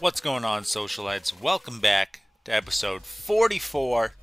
What's going on, socialites? Welcome back to episode 44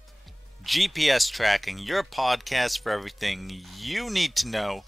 GPS Tracking, your podcast for everything you need to know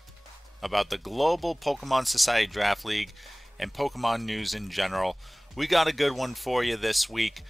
about the global Pokemon Society Draft League and Pokemon news in general. We got a good one for you this week.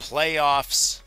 Playoffs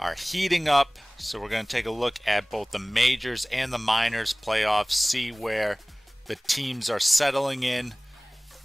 are heating up, so we're going to take a look at both the majors and the minors playoffs, see where the teams are settling in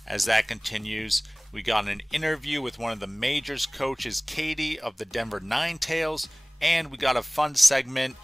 as that continues. We got an interview with one of the majors coaches, Katie of the Denver Ninetales, and we got a fun segment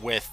with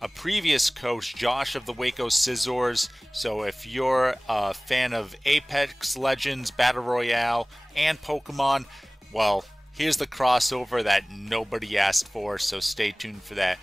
a previous coach, Josh of the Waco Scizors. So if you're a fan of Apex Legends, Battle Royale, and Pokemon, well, here's the crossover that nobody asked for, so stay tuned for that.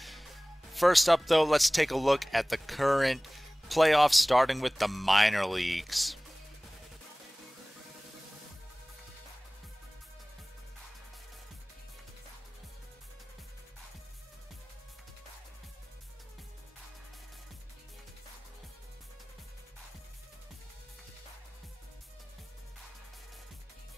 First up, though, let's take a look at the current playoffs, starting with the minor leagues.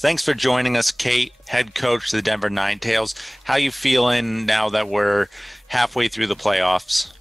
Thanks for joining us, Kate, head coach of the Denver Ninetales. How you feeling now that we're halfway through the playoffs?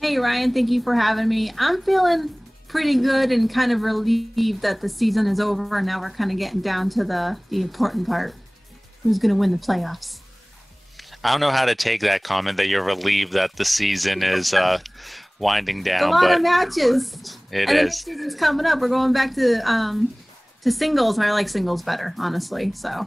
Hey Ryan, thank you for having me. I'm feeling pretty good and kind of relieved that the season is over and now we're kind of getting down to the the important part. Who's going to win the playoffs? I don't know how to take that comment that you're relieved that the season is uh, winding down. a lot of matches. It and is. The season's coming up. We're going back to um, to singles, and I like singles better, honestly. So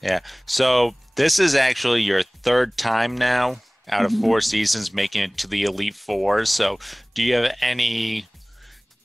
Yeah. So this is actually your third time now out of four seasons making it to the Elite Four. So do you have any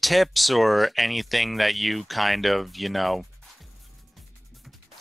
tips or anything that you kind of, you know,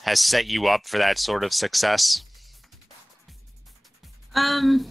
has set you up for that sort of success? Um,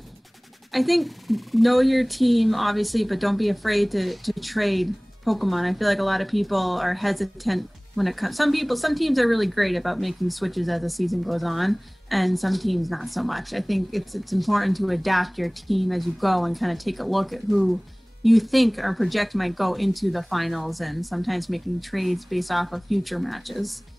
I think know your team, obviously, but don't be afraid to, to trade Pokemon. I feel like a lot of people are hesitant when it comes. Some people, some teams are really great about making switches as the season goes on, and some teams not so much. I think it's it's important to adapt your team as you go and kind of take a look at who you think or project might go into the finals, and sometimes making trades based off of future matches.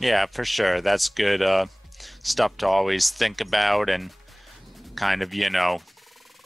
Yeah, for sure. That's good uh, stuff to always think about and kind of, you know,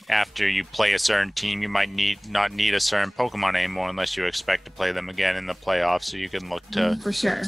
after you play a certain team, you might need not need a certain Pokemon anymore unless you expect to play them again in the playoffs. So you can look to For sure.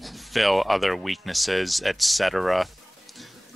fill other weaknesses, etc.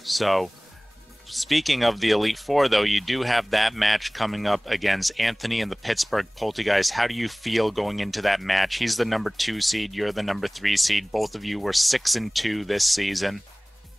So, speaking of the Elite Four, though, you do have that match coming up against Anthony and the Pittsburgh Poltergeist. How do you feel going into that match? He's the number two seed, you're the number three seed. Both of you were six and two this season.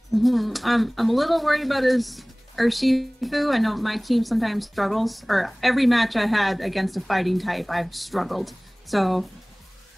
hmm I'm I'm a little worried about his Urshifu. I know my team sometimes struggles, or every match I had against a fighting type, I've struggled. So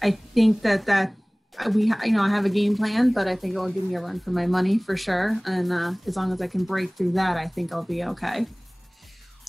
I think that that we, you know, I have a game plan, but I think it will give me a run for my money for sure. And uh, as long as I can break through that, I think I'll be okay.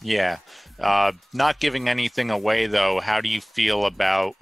Yeah. Uh, not giving anything away though, how do you feel about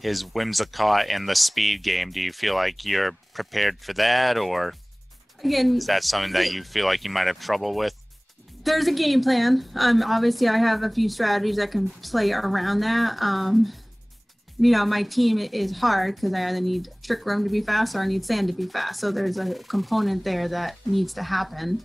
his Whimsicott and the speed game? Do you feel like you're prepared for that, or again, is that something that you feel like you might have trouble with? There's a game plan. Um, obviously, I have a few strategies that can play around that. Um, you know, my team is hard because I either need Trick Room to be fast or I need Sand to be fast. So there's a component there that needs to happen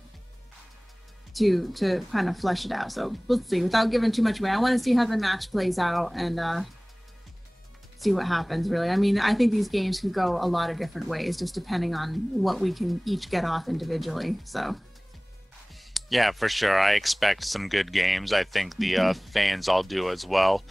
to to kind of flesh it out. So we'll see. Without giving too much away, I want to see how the match plays out and uh, see what happens. Really, I mean, I think these games could go a lot of different ways, just depending on what we can each get off individually. So. Yeah, for sure. I expect some good games. I think the uh, mm-hmm. fans all do as well.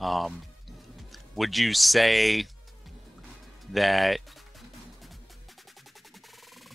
Um, would you say that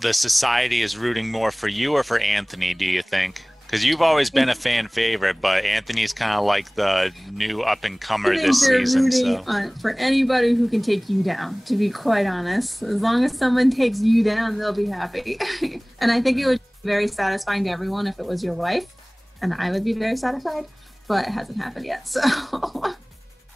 the society is rooting more for you or for Anthony, do you think? Because you've always been a fan favorite, but Anthony's kind of like the new up and comer this season. So. On, for anybody who can take you down, to be quite honest, as long as someone takes you down, they'll be happy. and I think it would very satisfying to everyone if it was your wife, and I would be very satisfied, but it hasn't happened yet.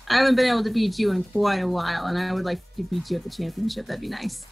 So I haven't been able to beat you in quite a while, and I would like to beat you at the championship. That'd be nice.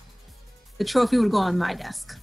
The trophy would go on my desk.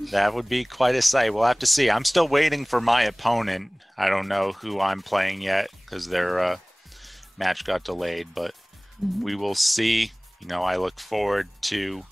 That would be quite a sight. We'll have to see. I'm still waiting for my opponent. I don't know who I'm playing yet because their uh, match got delayed, but mm-hmm. we will see. You know, I look forward to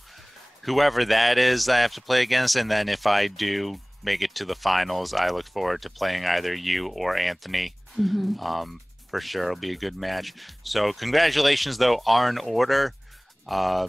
whoever that is I have to play against, and then if I do make it to the finals, I look forward to playing either you or Anthony. Mm-hmm. Um, for sure, it'll be a good match. So, congratulations, though, are in order. Uh,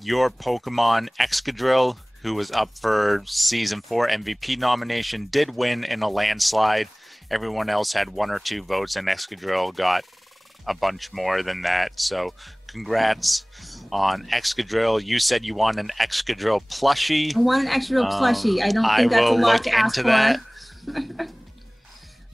your Pokemon Excadrill, who was up for season four MVP nomination, did win in a landslide. Everyone else had one or two votes, and Excadrill got a bunch more than that. So, congrats on Excadrill. You said you want an Excadrill plushie. I want an Excadrill um, plushie. I don't think I that's a lot to ask for. That.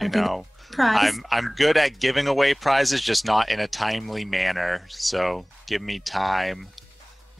you know, prize. I'm I'm good at giving away prizes, just not in a timely manner. So give me time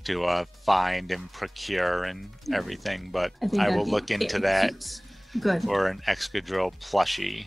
to uh, find and procure and everything. But I, I will look into that good. for an Excadrill plushie.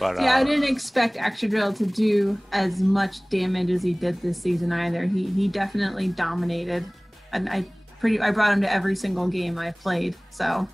But, yeah, uh, I didn't expect Excadrill to do as much damage as he did this season either. He he definitely dominated, and I pretty I brought him to every single game I played. So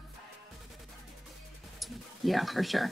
yeah, for sure.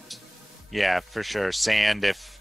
Yeah, for sure. Sand, if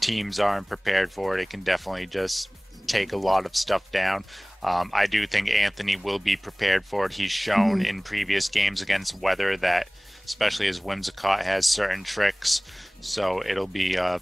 teams aren't prepared for it, it can definitely just take a lot of stuff down. Um, I do think Anthony will be prepared for it. He's shown mm-hmm. in previous games against Weather that, especially as Whimsicott has certain tricks. So it'll be a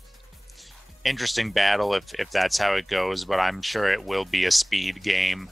interesting battle if, if that's how it goes. But I'm sure it will be a speed game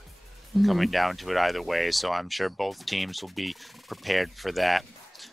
mm-hmm. coming down to it either way. So I'm sure both teams will be prepared for that.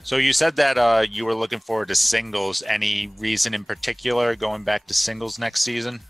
So you said that uh, you were looking forward to singles. Any reason in particular going back to singles next season?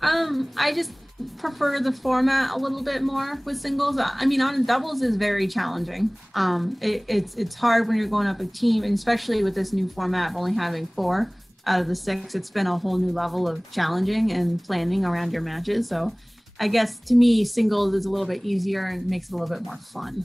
Um, I just prefer the format a little bit more with singles. I mean, on doubles is very challenging. Um, it, it's it's hard when you're going up a team, and especially with this new format, of only having four out of the six. It's been a whole new level of challenging and planning around your matches. So, I guess to me, singles is a little bit easier and makes it a little bit more fun.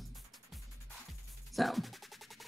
So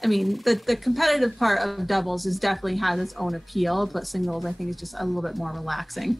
I mean, the, the competitive part of doubles is definitely has its own appeal, but singles I think is just a little bit more relaxing.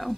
So,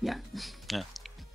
yeah. Yeah.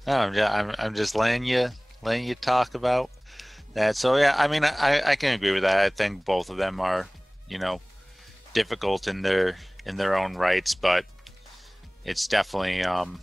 I'm just, I'm, I'm just letting you letting you talk about that. So yeah, I mean, I, I can agree with that. I think both of them are, you know, difficult in their in their own rights, but it's definitely um,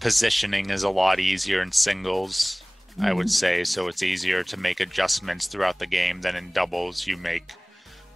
positioning is a lot easier in singles I would mm-hmm. say. So it's easier to make adjustments throughout the game than in doubles. You make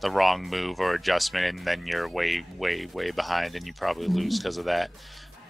the wrong move or adjustment, and then you're way, way, way behind, and you probably mm-hmm. lose because of that.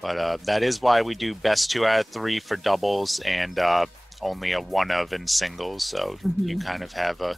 But uh, that is why we do best two out of three for doubles and uh, only a one of in singles. So mm-hmm. you kind of have a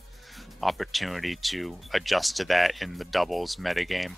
opportunity to adjust to that in the doubles metagame.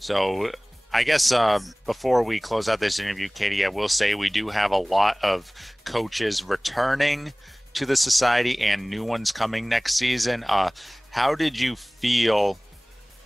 So I guess uh, before we close out this interview, Katie, I will say we do have a lot of coaches returning to the society and new ones coming next season. Uh, how did you feel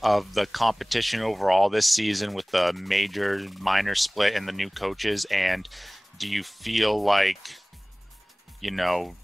of the competition overall this season with the major minor split and the new coaches? And do you feel like, you know,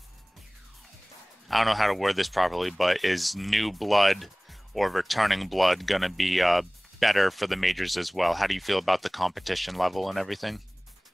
I don't know how to word this properly, but is new blood or returning blood going to be uh, better for the majors as well? How do you feel about the competition level and everything?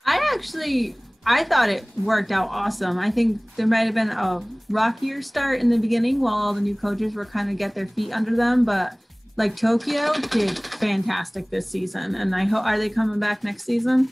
I actually I thought it worked out awesome. I think there might have been a rockier start in the beginning while all the new coaches were kind of get their feet under them, but like Tokyo did fantastic this season, and I hope are they coming back next season?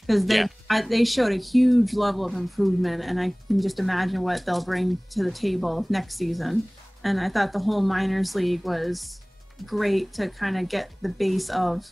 Because they yeah. they showed a huge level of improvement, and I can just imagine what they'll bring to the table next season. And I thought the whole minors league was great to kind of get the base of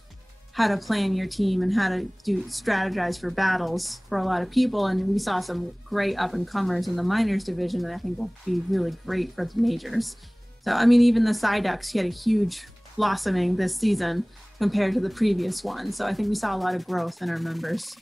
how to plan your team and how to do strategize for battles for a lot of people. And we saw some great up and comers in the minors division that I think will be really great for the majors. So I mean, even the Psyducks, he had a huge blossoming this season compared to the previous one. So I think we saw a lot of growth in our members.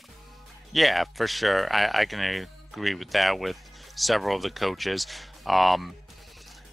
Yeah, for sure. I, I can agree with that with several of the coaches. Um,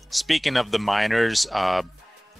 speaking of the minors, uh,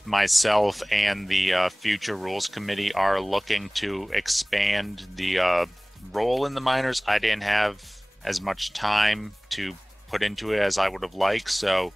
myself and the uh, future rules committee are looking to expand the uh, role in the minors. I didn't have as much time to put into it as I would have liked. So,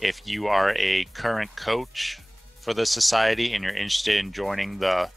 if you are a current coach for the society and you're interested in joining the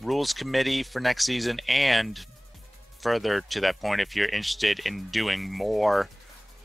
rules committee for next season, and further to that point, if you're interested in doing more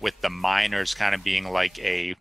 with the minors, kind of being like a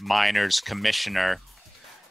minors commissioner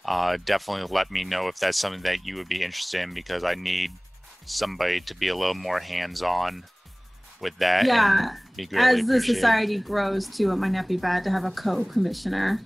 uh, definitely let me know if that's something that you would be interested in because I need somebody to be a little more hands on with that. Yeah. As the society grows too, it might not be bad to have a co commissioner.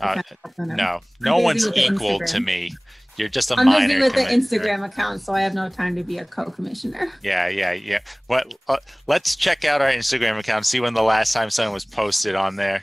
Uh, no, no one's equal to me. You're just a I'm minor. busy with the Instagram account, so I have no time to be a co-commissioner. Yeah, yeah, yeah. What? Uh, let's check out our Instagram account. See when the last time something was posted on there.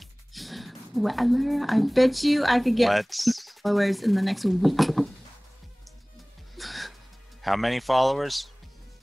Well, I bet you I could get let's followers in the next week. How many followers?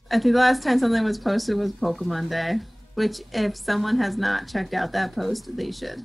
I think the last time something was posted was Pokemon Day, which if someone has not checked out that post, they should.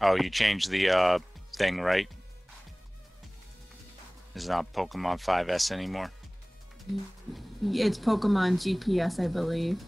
Oh, you changed the uh, thing, right? It's not Pokemon 5S anymore. It's Pokemon GPS, I believe.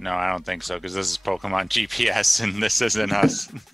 No, I don't think so because this is Pokemon GPS and this isn't us.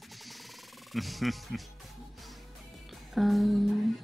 um,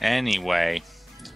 anyway.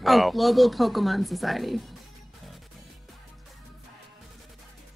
Oh, well, oh, Global Pokemon Society.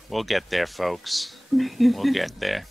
We'll get there, folks. We'll get there.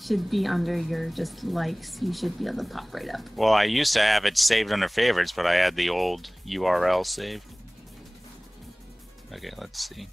Should be under your just likes. You should be able to pop right up. Well, I used to have it saved under favorites, but I had the old URL saved. Okay, let's see.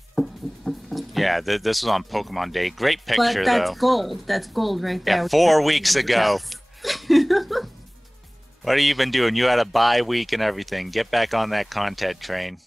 Yeah, th- this was on Pokemon Day. Great picture, but that's though. gold. That's gold right there. Yeah, four weeks ago. what have you been doing? You had a bye week and everything. Get back on that content train.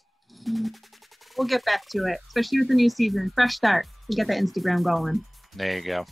We'll get back to it, especially with the new season. Fresh start. We get the Instagram going. There you go.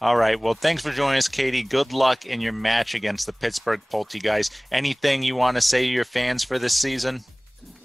All right. Well, thanks for joining us, Katie. Good luck in your match against the Pittsburgh Poltergeist. Anything you want to say to your fans for this season?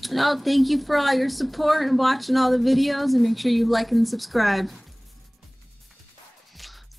No, oh, thank you for all your support and watching all the videos and make sure you like and subscribe.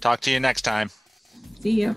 Talk to you next time. See you.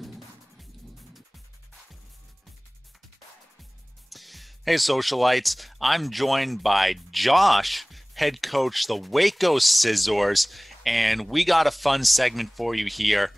Hey, socialites. I'm joined by Josh, head coach, the Waco Scizors, and we got a fun segment for you here.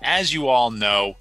As you all know,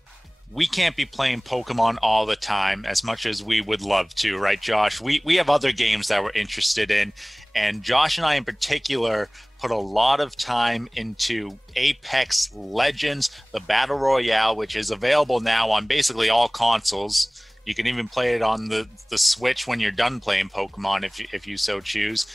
we can't be playing Pokemon all the time as much as we would love to, right, Josh? We we have other games that we're interested in, and Josh and I in particular put a lot of time into Apex Legends, the Battle Royale, which is available now on basically all consoles. You can even play it on the the Switch when you're done playing Pokemon if if you so choose.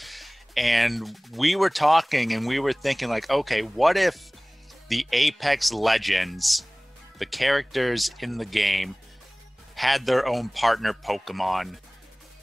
And we were talking and we were thinking like, okay, what if the Apex Legends the characters in the game had their own partner Pokemon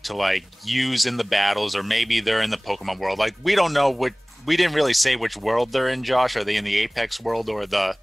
to like use in the battles, or maybe they're in the Pokemon world. Like we don't know what we didn't really say which world they're in, Josh. Are they in the Apex world or the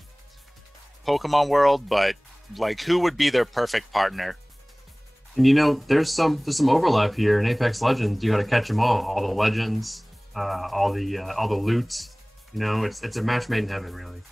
Pokemon world? But like who would be their perfect partner? And you know, there's some there's some overlap here in Apex Legends. You got to catch them all, all the legends, uh, all the uh, all the loot. You know, it's it's a match made in heaven, really.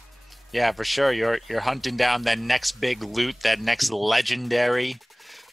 Yeah, for sure. You're you're hunting down that next big loot, that next legendary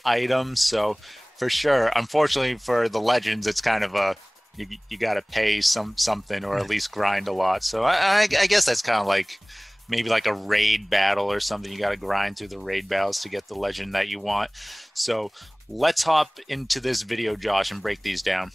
item. So for sure. Unfortunately for the legends, it's kind of a you, you got to pay some something or at least grind a lot. So I, I, I guess that's kind of like maybe like a raid battle or something. You got to grind through the raid battles to get the legend that you want. So let's hop into this video, Josh, and break these down.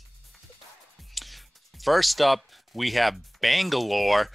First up, we have Bangalore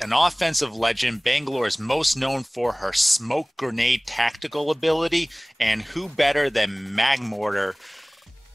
an offensive legend, Bangalore is most known for her smoke grenade tactical ability, and who better than Magmortar,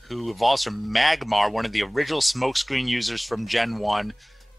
who evolves from Magmar, one of the original smokescreen users from Gen 1.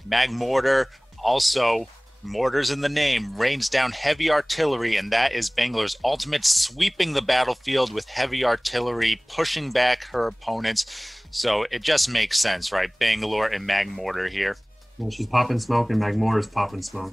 Magmortar also mortars in the name rains down heavy artillery and that is bangalore's ultimate sweeping the battlefield with heavy artillery pushing back her opponents. So it just makes sense right? Bangalore and magmortar here well, she's popping smoke, and Magmore is popping smoke.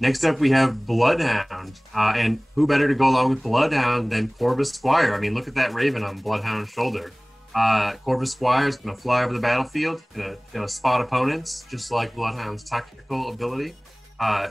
Next up, we have Bloodhound. Uh, and who better to go along with Bloodhound than Corvisquire? I mean, look at that Raven on Bloodhound's shoulder. Uh, Corvisquire is going to fly over the battlefield, going to spot opponents, just like Bloodhound's tactical ability. Uh,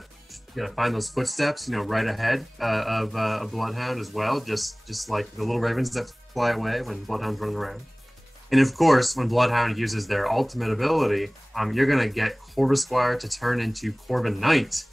going to find those footsteps, you know, right ahead uh, of uh, a Bloodhound as well, just just like the little ravens that fly away when Bloodhound's running around. And of course, when Bloodhound uses their ultimate ability, um, you're going to get Corvisquire to turn into Corviknight.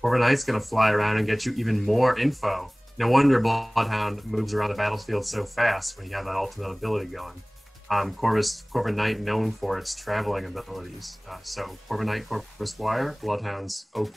Corvin Knight's going to fly around and get you even more info. No wonder Bloodhound moves around the battlefield so fast when you have that ultimate ability going. Um, Corviknight known for its traveling abilities. Uh, so Corvin Knight, Corvisquire, Bloodhound's OP.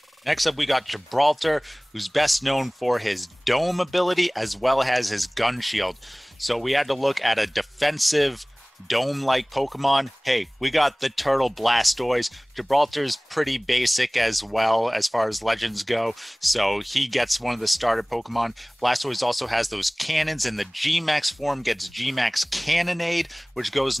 Next up, we got Gibraltar, who's best known for his dome ability as well as his gun shield. So we had to look at a defensive dome like Pokemon. Hey, we got the Turtle Blastoise. Gibraltar's pretty basic as well as far as legends go. So he gets one of the starter Pokemon. Blastoise also has those cannons, and the G-Max form gets G-Max Cannonade, which goes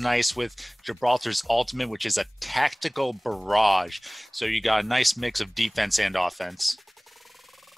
nice with Gibraltar's ultimate, which is a tactical barrage. So you got a nice mix of defense and offense.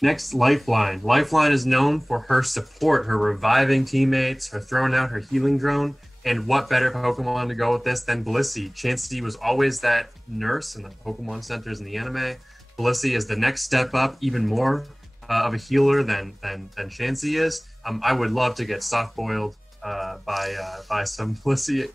Next, Lifeline. Lifeline is known for her support, her reviving teammates, her throwing out her healing drone. And what better Pokemon to go with this than Blissey? Chansey was always that nurse in the Pokemon centers in the anime. Blissey is the next step up, even more uh, of a healer than than than Chansey is. Um, I would love to get soft boiled uh, by uh, by some Blissey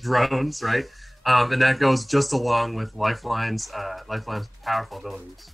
drones, right? Um, and that goes just along with Lifeline's uh, Lifeline's powerful abilities.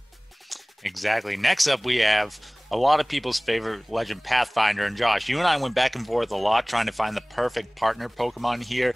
Exactly. Next up, we have a lot of people's favorite legend Pathfinder. And Josh, you and I went back and forth a lot trying to find the perfect partner Pokemon here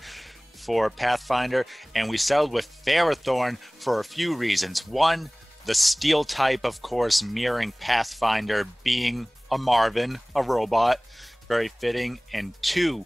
for Pathfinder. And we settled with Ferrothorn for a few reasons. One, the steel type, of course, mirroring Pathfinder being a Marvin, a robot, very fitting. And two,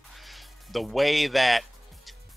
the way that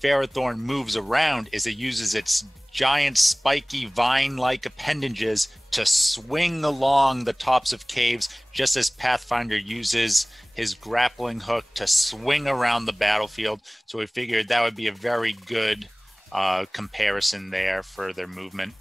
Ferrothorn moves around is it uses its giant spiky vine like appendages to swing along the tops of caves, just as Pathfinder uses his grappling hook to swing around the battlefield. So we figured that would be a very good uh, comparison there for their movement.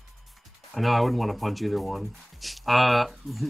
I know I wouldn't want to punch either one. Uh,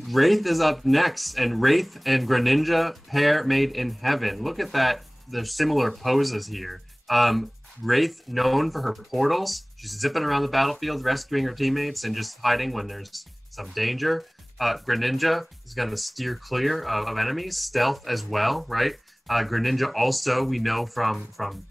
Wraith is up next, and Wraith and Greninja pair made in heaven. Look at that. There's similar poses here. Um, Wraith, known for her portals, she's zipping around the battlefield, rescuing her teammates and just hiding when there's some danger. Uh, Greninja is going to steer clear of, of, enemies, stealth as well, right? Uh, Greninja also we know from from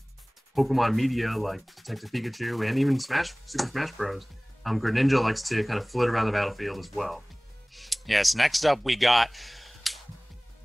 Pokemon media like Detective Pikachu and even Smash Super Smash Bros. Um, Greninja likes to kind of flit around the battlefield as well. Yes. Next up, we got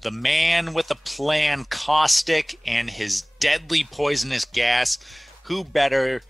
the man with a plan, Caustic, and his deadly poisonous gas who better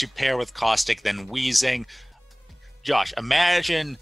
to pair with Caustic than Weezing? Josh, imagine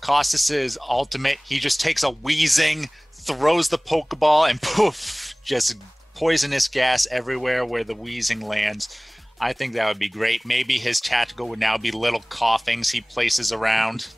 Caustic's ultimate. He just takes a Weezing, throws the Pokeball, and poof, just poisonous gas everywhere where the Weezing lands. I think that would be great. Maybe his tactical would now be little Koffings he places around.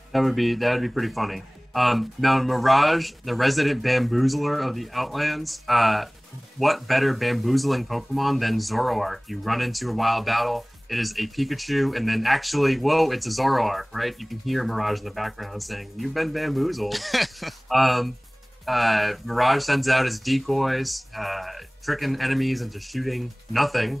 That would be that would be pretty funny. Um, now Mirage, the resident bamboozler of the Outlands, uh, what better bamboozling Pokemon than Zoroark? You run into a wild battle, it is a Pikachu, and then actually, whoa, it's a Zoroark, right? You can hear Mirage in the background saying, You've been bamboozled. um, Uh, Mirage sends out his decoys, uh, tricking enemies into shooting nothing,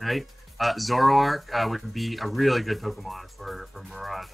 right? Uh, Zoroark uh, would be a really good Pokemon for, for Mirage.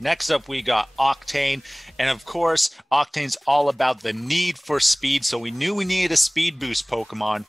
Next up, we got Octane. And of course, Octane's all about the need for speed. So we knew we needed a speed boost Pokemon.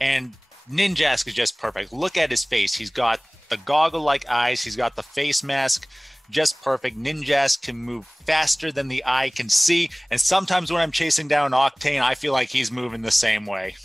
And Ninjask is just perfect. Look at his face. He's got the goggle like eyes, he's got the face mask. Just perfect. Ninjask can move faster than the eye can see. And sometimes when I'm chasing down Octane, I feel like he's moving the same way.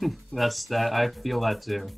That's that. I feel that too.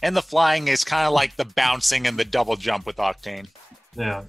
And the flying is kind of like the bouncing and the double jump with Octane. Yeah.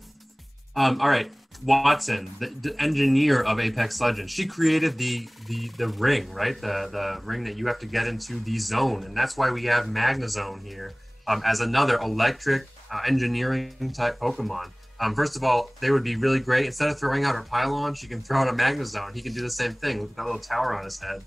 Um, all right. Watson, the, the, engineer of Apex Legends, she created the the the ring, right? The the ring that you have to get into the zone, and that's why we have Magnezone here um, as another electric uh, engineering type Pokemon. Um, first of all, they would be really great. Instead of throwing out her pylon, she can throw out a Magnezone. He can do the same thing. Look at that little tower on his head.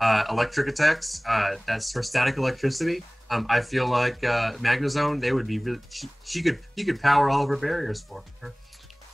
Uh, electric attacks, uh, that's her static electricity. Um, I feel like uh, Magnezone, they would be really. She, she could he could power all of her barriers for her.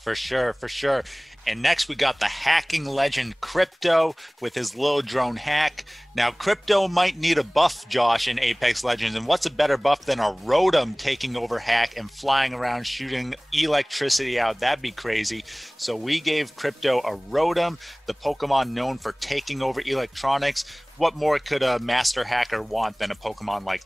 For sure, for sure. And next we got the hacking legend Crypto with his little drone hack. Now Crypto might need a buff, Josh, in Apex Legends. And what's a better buff than a Rotom taking over hack and flying around shooting electricity out? That'd be crazy. So we gave Crypto a Rotom, the Pokemon known for taking over electronics. What more could a master hacker want than a Pokemon like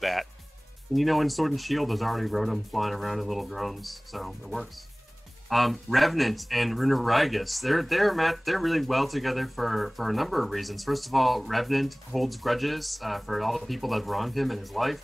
that? And you know, in Sword and Shield, there's already Rotom flying around in little drones, so it works. Um, Revenant and Runerigus, they're they're really well together for for a number of reasons. First of all, Revenant holds grudges uh, for all the people that wronged him in his life,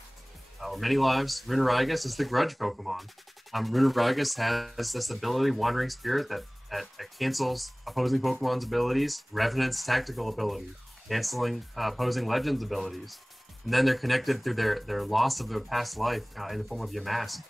uh, or many lives. Runerigus is the grudge Pokemon. Um, Runerigus has this ability, Wandering Spirit, that, that, that cancels opposing Pokemon's abilities. Revenant's tactical ability, canceling uh, opposing Legends abilities. And then they're connected through their, their loss of their past life uh, in the form of Yamask.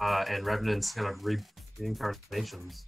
Uh, and Revenant's kind of re- reincarnations.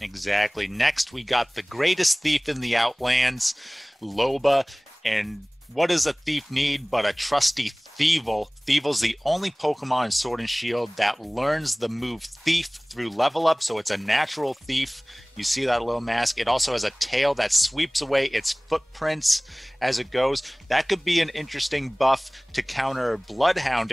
Exactly. Next, we got the greatest thief in the Outlands, Loba. And what does a thief need but a trusty Thievul? Thievul's the only Pokemon in Sword and Shield that learns the move Thief through level up, so it's a natural thief. You see that little mask. It also has a tail that sweeps away its footprints as it goes. That could be an interesting buff to counter Bloodhound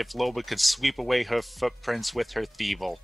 if Loba could sweep away her footprints with her Thievul.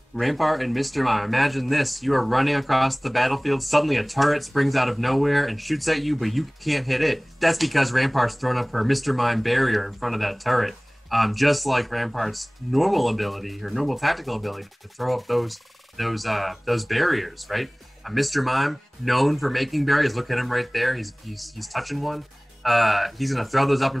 Rampart and Mr. Mime. Imagine this. You are running across the battlefield. Suddenly a turret springs out of nowhere and shoots at you, but you can't hit it. That's because Rampart's thrown up her Mr. Mime barrier in front of that turret. Um, just like Rampart's normal ability, her normal tactical ability to throw up those those uh, those barriers, right? Uh, Mr. Mime, known for making barriers. Look at him right there. He's he's, he's touching one. Uh, he's gonna throw those up in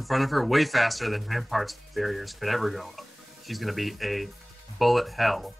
front of her way faster than Rampart's barriers could ever go up. She's gonna be a bullet hell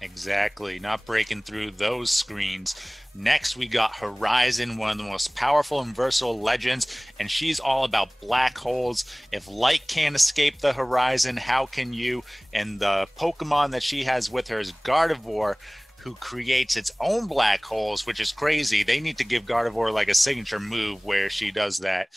Exactly, not breaking through those screens. Next, we got Horizon, one of the most powerful and versatile legends, and she's all about black holes. If light can't escape the horizon, how can you? And the Pokemon that she has with her is Gardevoir, who creates its own black holes, which is crazy. They need to give Gardevoir like a signature move where she does that.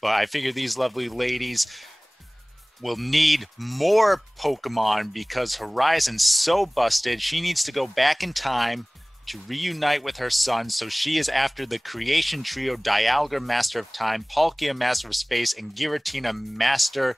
But I figure these lovely ladies will need more Pokemon because Horizon's so busted. She needs to go back in time to reunite with her son. So she is after the creation trio Dialga, Master of Time, Palkia, Master of Space, and Giratina, Master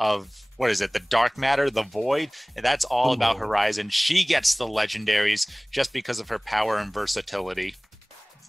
of what is it, the dark matter, the void. And that's all oh. about Horizon. She gets the legendaries just because of her power and versatility.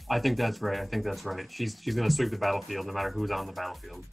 I think that's right. I think that's right. She's she's gonna sweep the battlefield no matter who's on the battlefield.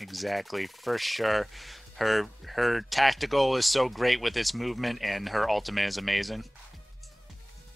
Exactly, for sure. Her her tactical is so great with its movement, and her ultimate is amazing.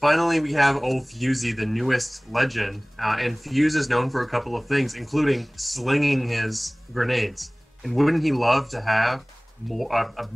Finally, we have old Fusey, the newest legend, uh, and Fuse is known for a couple of things, including slinging his grenades. And wouldn't he love to have more uh, uh,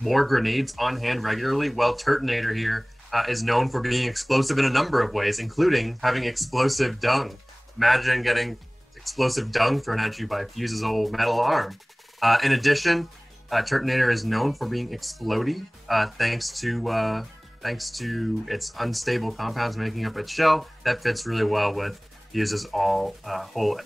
more grenades on hand regularly? Well, Turtonator here uh, is known for being explosive in a number of ways, including having explosive dung. Imagine getting explosive dung thrown at you by Fuse's old metal arm. Uh, in addition, uh, is known for being explodey, uh, thanks to uh, thanks to its unstable compounds making up its shell. That fits really well with Fuse's all uh, whole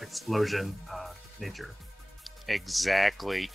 explosion uh, nature. Exactly.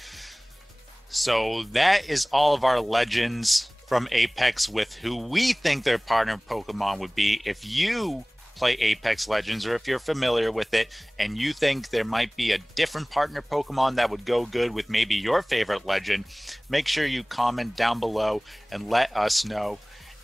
So that is all of our legends from Apex with who we think their partner Pokemon would be. If you play Apex Legends or if you're familiar with it and you think there might be a different partner Pokemon that would go good with maybe your favorite legend, make sure you comment down below and let us know.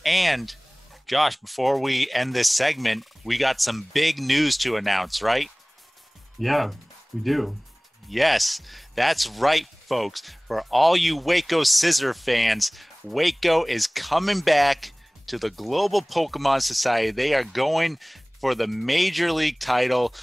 And Josh, before we end this segment, we got some big news to announce, right? Yeah, we do. Yes, that's right, folks. For all you Waco Scizor fans, Waco is coming back to the Global Pokemon Society. They are going for the Major League title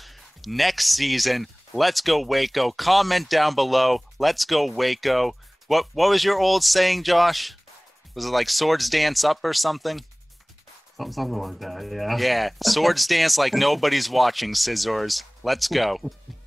next season. Let's go Waco. Comment down below. Let's go Waco. What what was your old saying, Josh? Was it like swords dance up or something? Something like that, yeah. Yeah, swords dance like nobody's watching, scissors. Let's go.